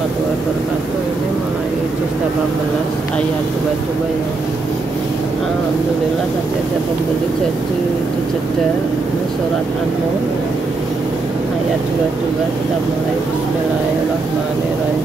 warahmatullahi wabarakatuh. Ini mulai juz 18 ayat coba-coba ya. Alhamdulillah tadi ada pembeli jadi dijeda. Ini surat An-Nur. Ayat 22 kita mulai. Bismillahirrahmanirrahim.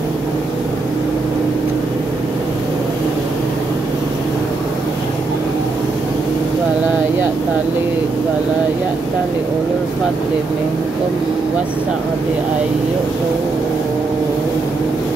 Wala ya'tali wala ya'tali ulul fadli minkum wassa'ati ayyuhu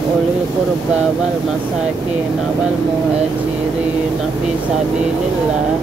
ulil qurba wal masakin wal muhajirin fi sabilillah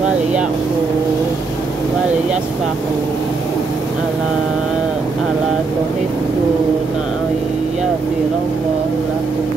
wal ya'fu wal yasfahu ala ala tuhibbuna ayyafirallahu lakum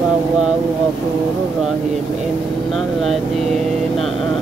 wallahu ghafurur rahim. Innal ladina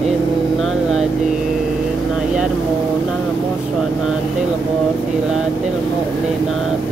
innal ladina yarmunal musanatil ghafilatil المؤمنات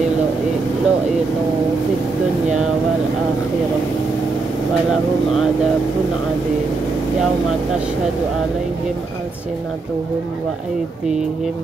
لئنوا في الدنيا والآخرة. ولهم عذاب عظيم. يوم تشهد عليهم ألسنتهم وأيديهم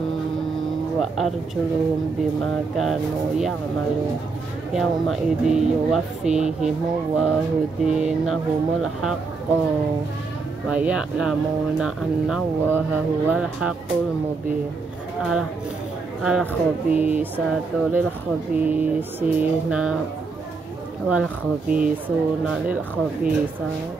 وأرجلهم بما كانوا يعملون. يومئذ يوفيهم الله دينهم الحق. ويعلمون أن الله هو الحق المبين. Anna Allaha huwal haqqul mubin al al khabisatu lil khabisina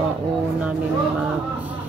wal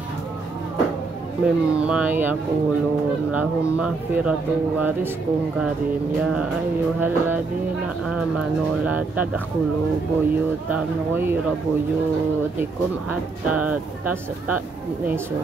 mimma yakulun lahum mahfiratu wa rizqun karim. Ya ayyuhalladzina amanu la tadkhulu buyutan ghayra buyutikum hatta tastanisu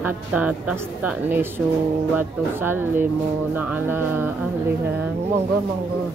hatta tastanisu wa tusallimuna ala ahliha. Monggo monggo.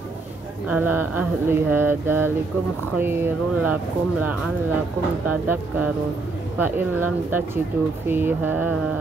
Ala ahliha dalikum khairul lakum la'allakum tadakkarun fa in lam tajidu fiha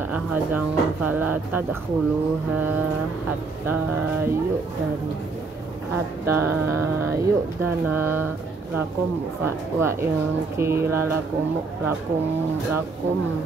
ahadan fala tadkhuluha hatta yu'dan hatta yu'dana lakum fa wa in qila lakum lakum lakum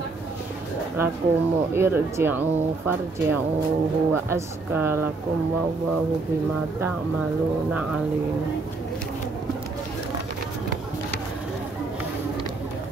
lakum irji'u farji'u huwa azka lakum wallahu bima ta'maluna alim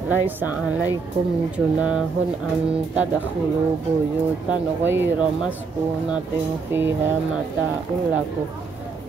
laisa alaikum junahun an tadkhulu buyutan ghayra maskunatin fiha mata'un lakum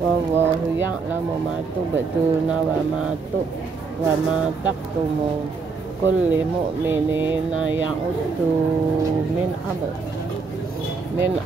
wallahu ya'lamu ma tubduna wa ma tu wa ma taktumun kulli mu'minina ya'uddu min ab min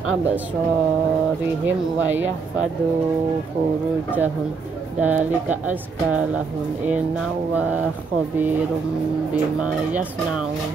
dalika azka lahum inna wa khabirum bima yasna'un.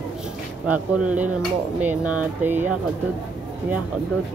Wa kullil mu'minati yaghdud yaghdud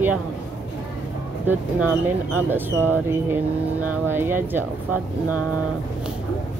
yaghdudna min absarihinna wa yajfadna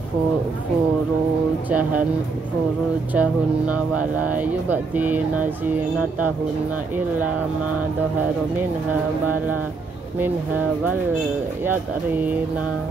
furujahan furujahunna wa la yubdina zinatahunna illa ma dhaharu minha wala minha wal yatrina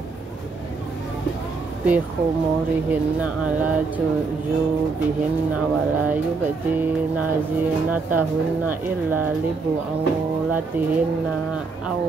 bi khumurihinna ala jujubihinna wa la yubdina zinatahunna illa li bu'ulatihinna aw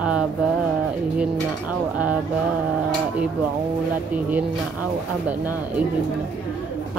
abaihinna aw abai bu'ulatihinna aw abnaihinna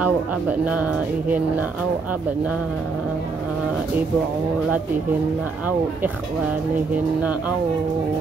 aw abnaihinna aw abnai bu'ulatihinna aw ikhwanihinna aw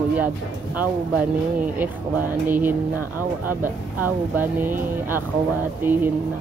yab aw bani ikhwanihinna aw ab aw bani akhwatihinna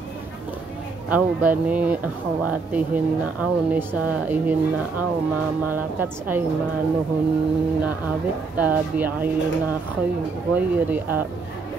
aw bani akhwatihinna aw nisaihinna aw ma malakat aymanuhunna awit tabi'ina ghairi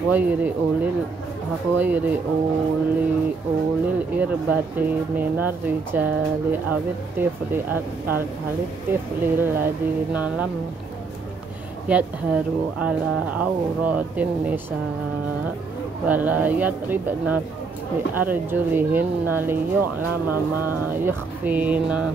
ghairi ulil ghairi uli ulil irbati minar rijali awit tifli al halit tifli ladina lam yadharu ala auratin nisa wala yatribna bi arjulihinna liyu'lama ma yukhfina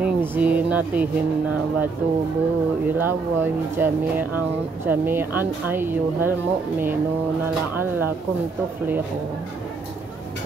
min zinatihinna wa tubu ila Allahi jami'an jami'an ayyuhal mu'minuna la'allakum tuflihun.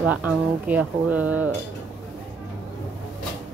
Wa angkihul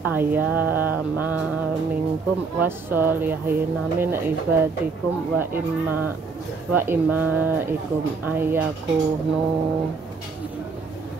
ayama minkum wassolihina min ibadikum wa imma wa imaikum ayakunu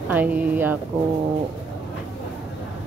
ayaku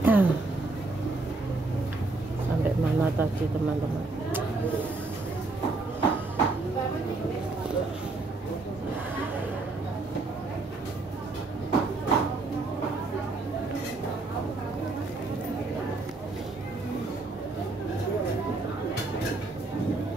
tadi teman-teman.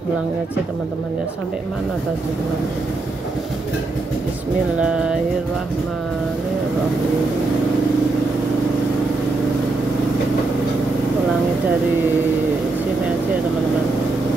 Ulangi aja teman-teman ya sampai mana tadi teman-teman. Bismillahirrahmanirrahim. Ulangi dari aja teman-teman.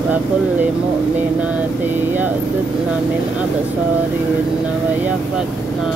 Wa kulli mu'minati ya'dudna min absarihinna wa yafadna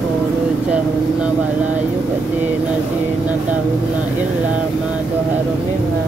furujahunna wa la yubdina zinatahunna illa ma doharu minha.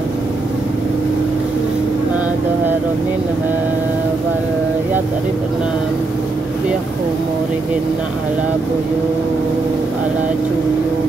Ma doharu minha wal yadribna bihumurihinna ala buyu ala juyubihinna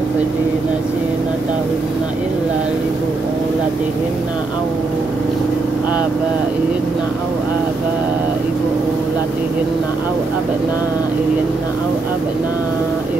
yubdina zinatahunna illa libu'ulatihinna aw abaihinna aw abai bu'ulatihinna aw abnaihinna aw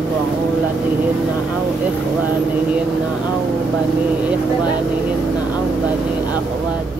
bu'ulatihinna aw ikhwanihinna aw bani ikhwanihinna aw bani akhwatihinna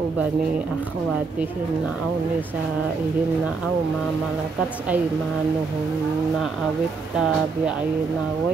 aw bani akhwatihinna aw nisaihinna aw ma malakat aymanuhunna aw tabi'ina wa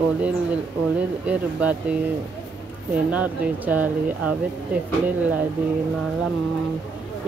ulil ulil irbati minar rijali awit tiflil ladina lam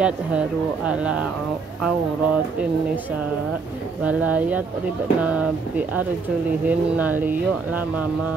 yadharu ala auratin nisa wala yadribna bi arjulihinna liyu'lama ma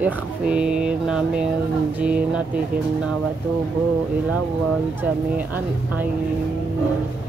ikhfina min jinatihinna wa tubu ila Allahi jami'an ayyuhal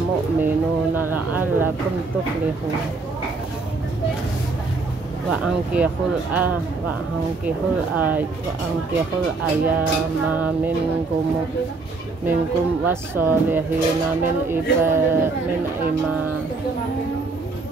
mu'minuna la'allakum tuflihun wa angkihul a wa angkihul a wa angkihul ayama minkum minkum wassolihina min iba min ima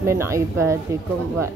min ibadikum wa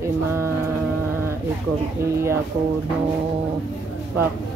imaikum iyakunu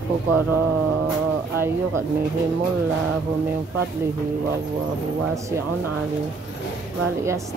fuqara ayyughnihimullahu min fadlihi wallahu wasi'un alim. Wal yas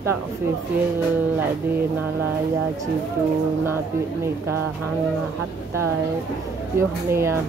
ta'fifil ladina la yajiduna bi nikahan hatta yuhniya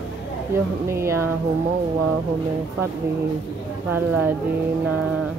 yuhniya humu wa hum min fadli waladina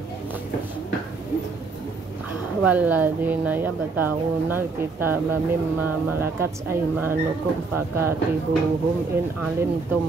waladina yabtaguna alkitaba mimma malakat aymanukum fakatibuhum in alimtum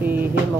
fihim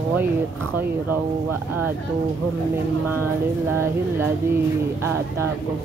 khairan wa atuhum min malillahi alladhi atakum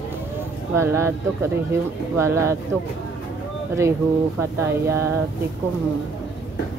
wala tukrihim wala tukrihu fatayatikum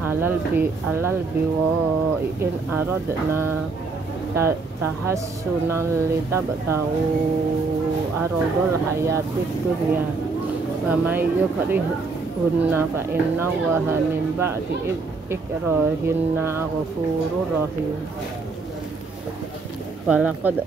alal bi alal biwa in aradna tahassunan litabtahu aradul hayatid dunya wa may yukrihunna fa inna allaha min ba'di ikrahinna ghafurur rahim. Walaqad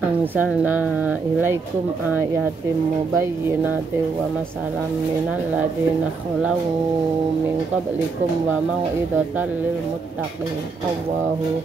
anzalna ilaikum ayatin mubayyinatin wa masalam minal ladina khalaw min qablikum wa mau'idatan lil muttaqin. Allahu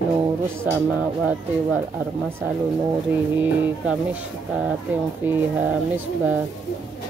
nurus samawati wal armasalu nurihi kamishkatin fiha misbah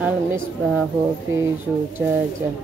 al misbahu fi zujajah.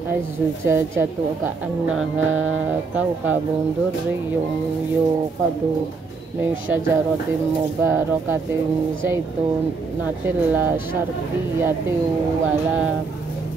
Az-zujajatu ka'annaha kawkabun durriyum yuqadu min syajaratin mubarakatin zaitun natilla syarqiyatin wala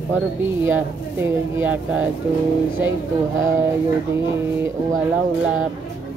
qorbiyatin yakadu zaituha yudi walaula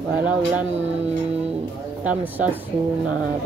walau lam tamsasu nar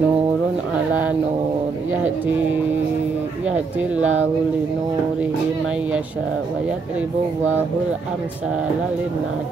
nurun ala nur. Yahdi yahdillahu li nurihi man yasha. Wa yadribu wahul amsala linnas.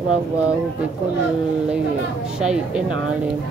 Wallahu bi kulli syai'in alim.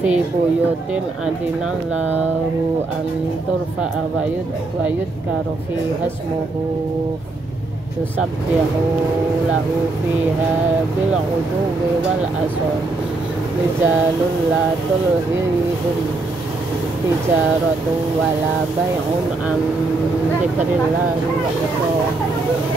Fi buyutin adinallahu an turfa'a wa yudkaru tusabbihu lahu fiha bil uduwi wal asal rijalun la tulhihim tijaratu wala bay'un an dzikrillahi wa iqam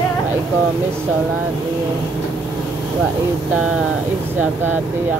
wa iqamis sholati wa ita zakati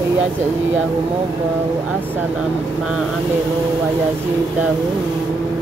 yakhafuna yawman tataqallabu tataqallabu fihi al-qulubu wal absar yajziyahumullahu ahsana ma amilu wa yazidahum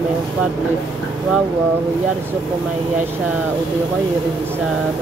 min fadlih wa wallahu yarzuqu man yasha'u bighairi hisab.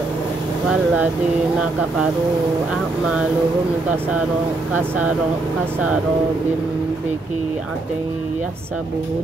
Waladina kafaru a'maluhum kasaru kasaru kasaru bim biki ati yasabuhu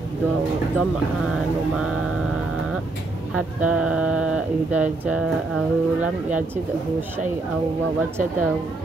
dom'anu ma حتى إذا جاءه لم يجده شيئا ووجد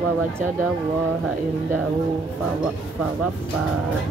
ووجد الله عنده فوفى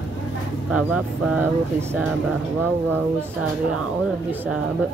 فوفاه حسابه والله سريع الحساب.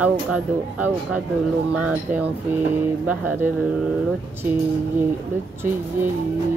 أو قد أو قد لمات في بحر اللجي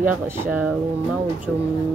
يغشى موج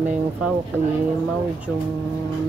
من فوقه موج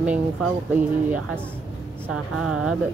من فوقه حسب sahab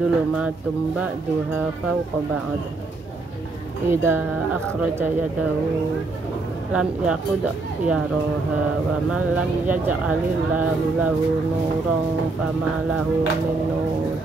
dulumatum ba'duha fawqa ba'd. Ida akhraja yadahu lam yakud yaroha wa man lam yaj'alillahu lahu nuran fama lahu min nur.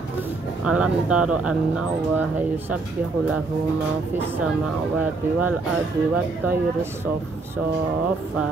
Alam taro anna wa yusabbihu lahu ma fis samawati wal ardi wat sofa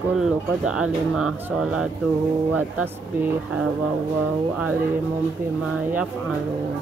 kullu qad alima salatuhu wa tasbiha wa huwa alimun bima yaf'alu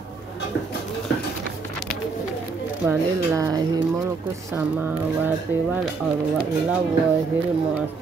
walillahi mulku samawati wal ardi wa ila wahil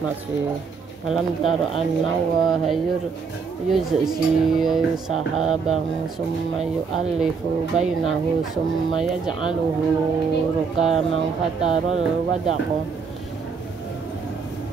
masir alam taro anna wa yuzzi sahaban summa yu'allifu bainahu summa yaj'aluhu rukaman fatarul wadaqo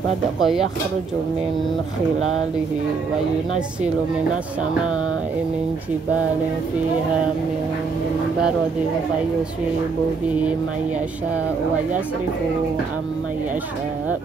wadaqo yakhruju min khilalihi wa yunazzilu minas samai min jibalin fiha min baradin fayusibu bihi man yasha wa yasrifu amma yasha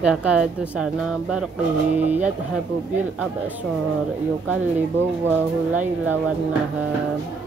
yakadu sana barqihi yadhabu bil absar yukallibu Allahu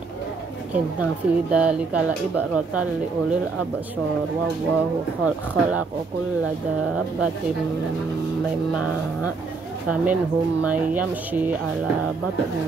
laila wan nahar Inna fi dhalika la ibratan li ulil absar. Wallahu khalaqa kulla dabbatin mimma faminhum man yamshi ala batni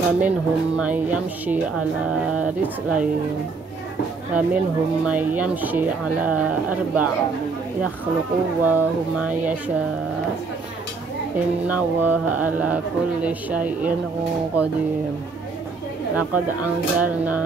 wa minhum man yamshi ala rijlain wa minhum man yamshi ala arba' yakhluqu Allahu ma yasha inna Allaha ala kulli syai'in qadir laqad anzalna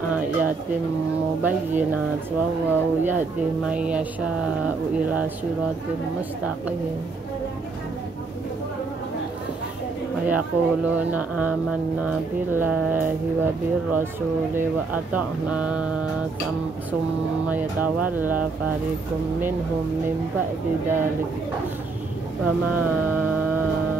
ayatin mubayyinat wa wallahu yahdi man yasha'u ila siratin mustaqim wa yaquluna amanna billahi wa birrasuli wa ata'na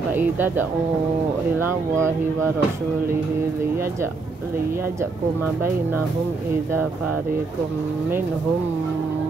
summa yatawalla fariqum minhum min ba'di dhalik wa ma ulaika bil mu'minin wa idza da'u ila Allahi wa rasulihi liyaja liyajakuma bainahum idza fariqum minhum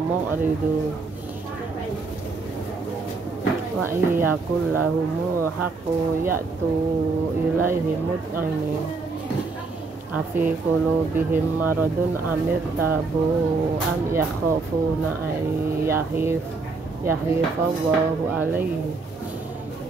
mu'ridu wa iyakul lahumul haqqu ya'tu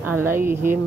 alaihim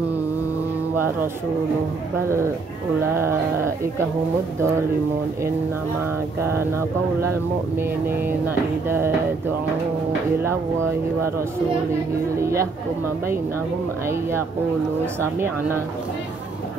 wa rasuluh bal ulaika humud dolimun innama kana qaulal mu'minina idza du'u ila Allahi wa rasulihi liyahkuma bainahum ay yaqulu sami'na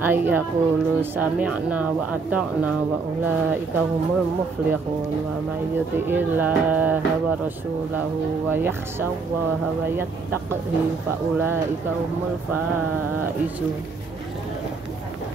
ay yaqulu sami'na wa ata'na wa ulaika humul muflihun wa may yuti'illaha wa rasulahu wa yakhsha Allaha wa yattaqihi fa ulaika humul faizun.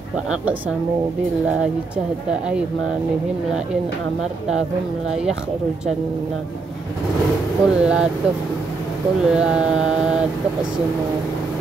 Wa aqsamu billahi jahda aymanihim la in amartahum la yakhrujanna. Qul la tuf qul la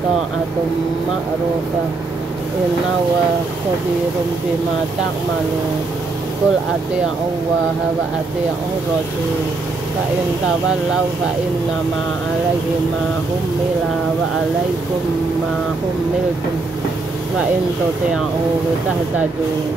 ta'atum ma'rufah inawa khabirun bima ta'malun Kul allah wa ati'ur rasul. Fa in tawallaw fa innama alaihi ma humila wa alaikum ma humilkum Wa in tuti'uhu tahtadu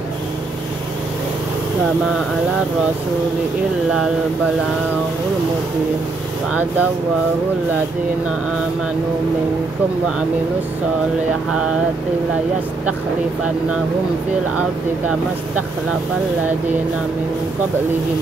Wa ma ala rasuli illa al-balagul mubin. وعد الله الذين آمنوا منكم وعملوا الصالحات ليستخلفنهم في الأرض كما استخلف الذين من قبلهم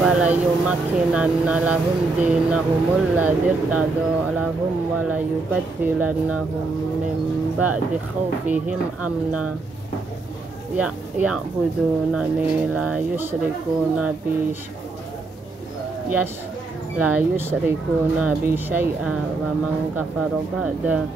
وليمكنن لهم دينهم الذي ارتضى لهم وليبدلنهم من بعد خوفهم أمنا يعبدونني لا يشركون بي la yusriku nabi syai'a wa man kafara ba'da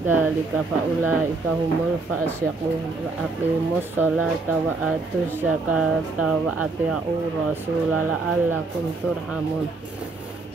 dalika faulaika humul fasiqun wa aqimus salata wa atuz zakata wa ati'u rasulala allakum turhamun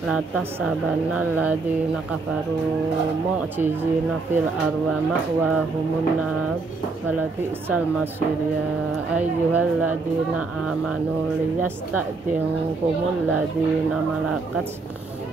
la tahsabanna alladziina kafaru mu'jizina fil arwa ma'wahumun nar wala bi'sal masir ya ayyuhalladzina amanu liyasta'dinkumul ladzina malakat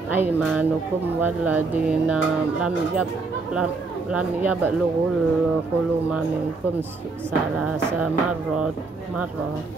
aymanukum walladzina lam yab lam, lam yablughul huluma minkum salasa marrat marrat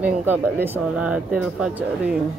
min qabli salatil fajri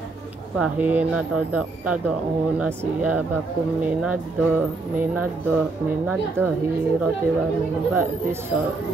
fahina tad'una siyabakum minaddo minaddo minaddo hirati wa min ba'di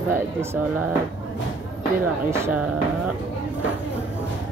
ba'di salat bil isya.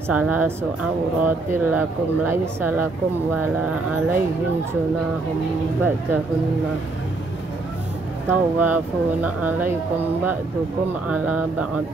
Salasu awratil lakum laisa lakum wala alaihim junahum ba'dahunna. Tawafuna alaikum ba'dukum ala ba'd.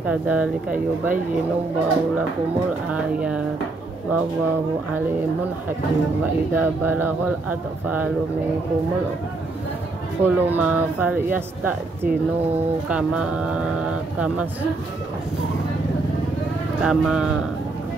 Kadzalika yubayyinu Allahu lakumul ayat wallahu alimun hakim. Wa idza balaghal atfalu minkumul huluma falyasta'dinu kama kama kama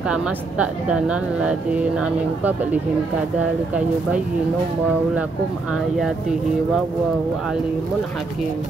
kama sta'danan ladina min qablihim kadzalika yubayyinu Allahu lakum ayatihi. Wallahu alimun hakim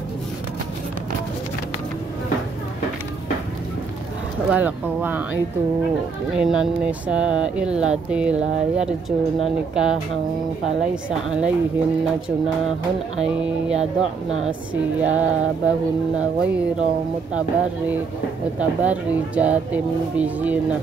wal qawaidu minan nisa illati la yarjuna nikahan falaisa alaihinna junahun ay yad'na siyabahunna ghayra mutabarri mutabarrijatin bizina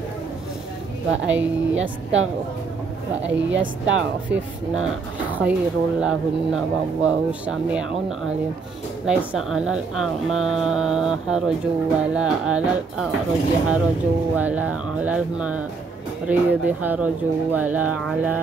wa ay wa ayyasta'fifna khairul lahunna wallahu sami'un alim. Laisa 'alal a'ma haraju wala 'alal a'raji haraju wala 'alal maridi haraju wala 'ala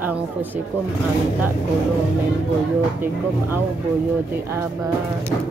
anfusikum an ta'kulu min buyutikum aw buyuti abaikum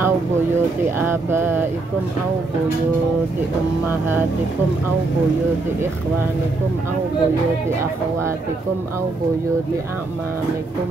au buyuti abaikum au buyuti ummahatikum au buyuti ikhwanikum au buyuti akhwatikum au buyuti amamikum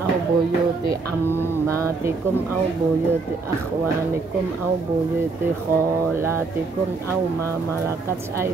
au buyuti ammatikum au buyuti akhwanikum au buyuti kholatikum au ma malakat ay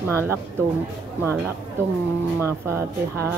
malaktum malaktum mafatiha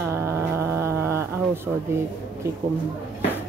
au sodikikum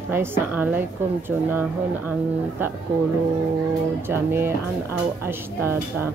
laisa alaikum junahun an ta'kulu jami'an aw ashtata.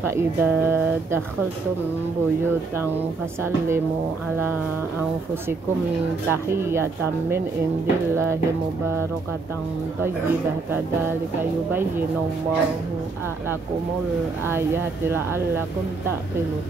Fa idza dakhaltum buyutan fasallimu ala anfusikum tahiyatan min indillahi mubarakatan thayyibah kadzalika yubayyinu Allahu lakumul ayati la'allakum taqilun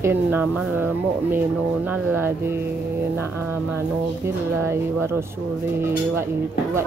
innamal mu'minuna alladzina amanu billahi wa rasulihi wa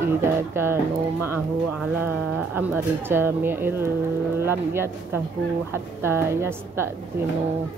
idza kanu ma'ahu ala amri jami'il lam yadkahu hatta yasta'dinu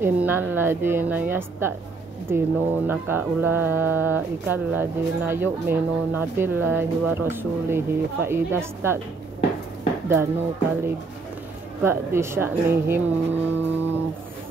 innal ladzina yasta'dinunaka ulaika alladzina yu'minuna billahi wa rasulihi fa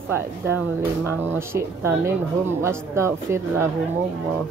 fa'dan liman syi'ta minhum wastaghfir lahumullah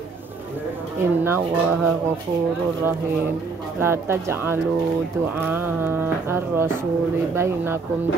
inna allaha ghafurur rahim. La taj'alu du'a ar-rasuli bainakum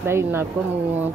bainakum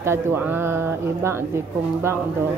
kadu'a ba'dikum ba'da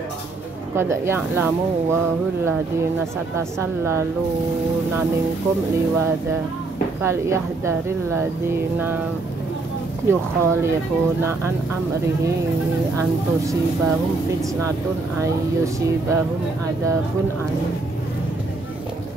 qad ya'lamu wa alladhina satasallaluna minkum liwada. Fal yahdharil ladina yukhalifuna an amrihi an tusibahum fitnatun ay yusibahum adabun alim.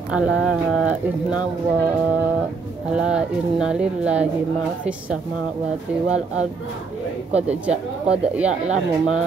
Ala inna wa ala inna lillahi ma fis samawati wal ard. Qad ja qad ya'lamu ma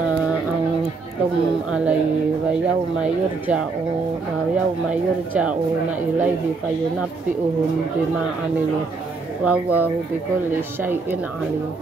antum alaihi wa yawma yurja'u wa yawma yurja'una ilaihi fayunabbi'uhum bima amilu wallahu bikulli syai'in alim.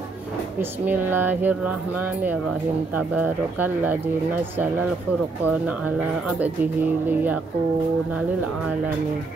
Bismillahirrahmanirrahim. Tabarakalladzi nazzalal furqana ala abdihi liyakuna lil alamin.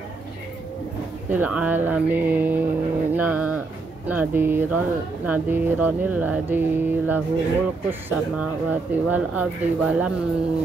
Lil alamin na nadiran nadiranil ladzi lahu mulkus samawati wal ardi wa lam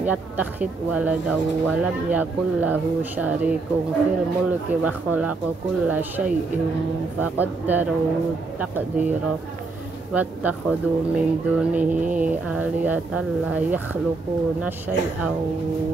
yattakhid waladaw wa lam yakul lahu syarikun fil mulki wa khalaqa kulla syai'in faqaddarahu taqdira wattakhadhu min dunihi aliyatan la yakhluquna syai'an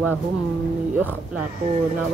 wa hum yukhlaquna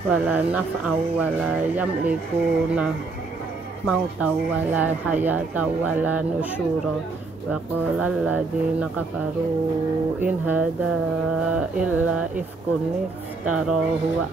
wala naf'a wala yamlikuna mauta wala hayata wala nusyura wa qala alladhina kafaru in hada illa ifkun iftarahu wa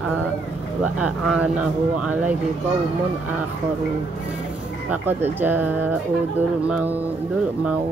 wa a'anahu alaihi qaumun akharu faqad ja'u dulman dulman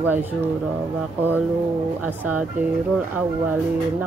wa zura wa qalu asatirul awwalin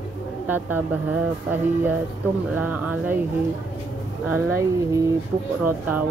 tatabaha fahiya tumla alaihi alaihi bukrata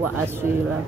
wa asila.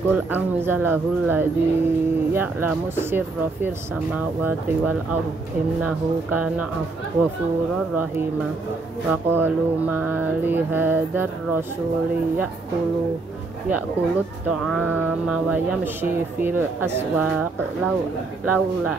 Kul anzalahu alladhi ya'lamu sirra fis samawati wal ard innahu kana ghafurur rahima. Wa qalu ma li hadzal rasuli ya'kulu ya'kulu ta'ama wa yamshi fil aswaq. Law laula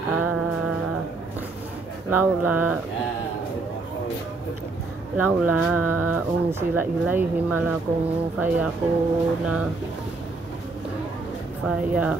laula laula unsila ilaihi malakun fayakuna faya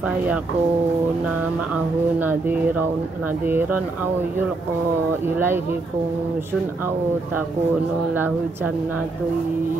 fayakuna ma'ahu nadiran nadiran aw yulqa ilaihi kunsun aw takunu lahu jannatu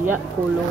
yakulu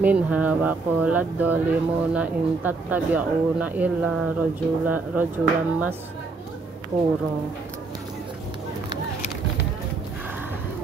minha wa qala dhalimuna in tattabi'una illa rajulan rajulan mas'ura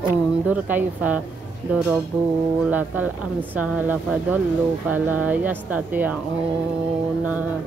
undur kaifa dorobu lakal amsala fadallu fala yastati'una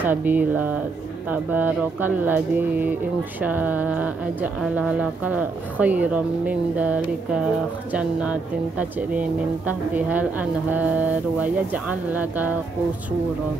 sabila tabarakalladzi insya'a ja'ala lakal khairan min dalika jannatin tajri min tahtihal anhar wa yaj'al laka qusura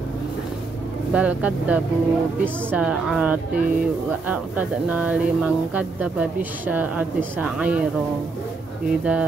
bal kaddabu bis sa'ati wa a'tadna liman kaddaba bis sa'ati sa'ira. Idza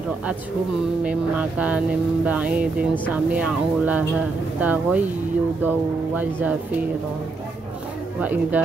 ra'atuhum min makanin ba'idin sami'u laha taghayyudan wa zafira. Wa idza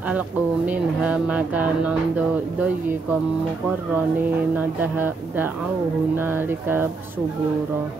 alqu minha makanan dayyiqan muqarranina da'u hunalika subura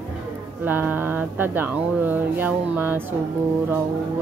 la tad'ul yawma suburan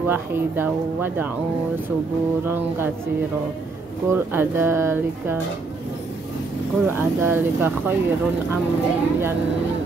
wahidan wad'u suburan katsira kul adalika kul adalika khairun am yan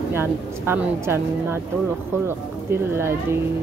yan am jannatul khulqil ladzi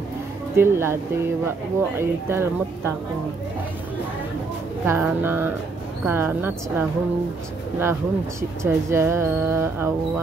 tillati wa wa'idal muttaqin kana kanat lahum lahum jazaa wa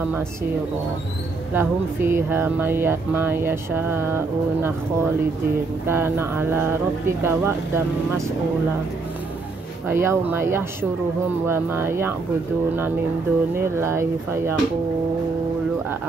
lahum fiha ma yasha'una khalidin kana ala rabbika wa'dan mas'ula. Wa yawma yahsyuruhum wa ma ya'buduna min dunillahi fayaqulu a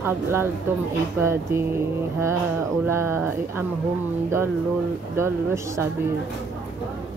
adlaltum ibadi? Haula'i am hum dallul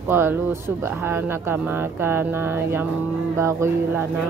qalu subhanaka ma kana yambaghi lana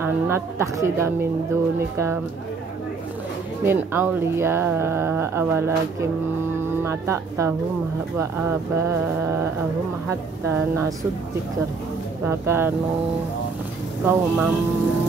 an nattakhidha min dunika min awliya awalakim mata tahum wa aba'ahum hatta nasuddikr wa kanu qauman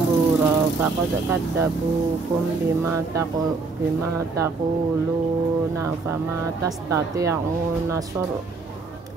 bura faqad kaddabukum bima taqu bima taquluna fama tastati'una sur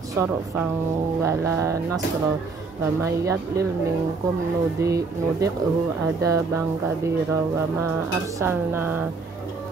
sorfan wala nasra Faman yadlil minkum nudi nudiqhu adaban kabira wa ma arsalna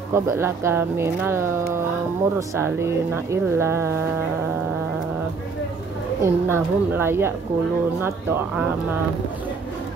qablaka minal mursalina illa innahum la ya'kuluna ta'ama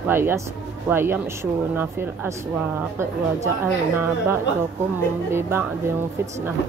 wa yas wa yamshuna fil aswaq wa ja'alna ba'dakum bi ba'din fitnah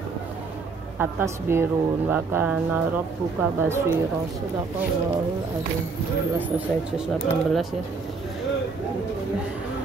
atas birun wa kana rabbuka basira sadaqallahul azim selesai juz 18 ya.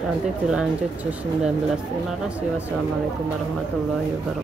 Nanti dilanjut juz 19 terima kasih. Wassalamualaikum warahmatullahi wabarakatuh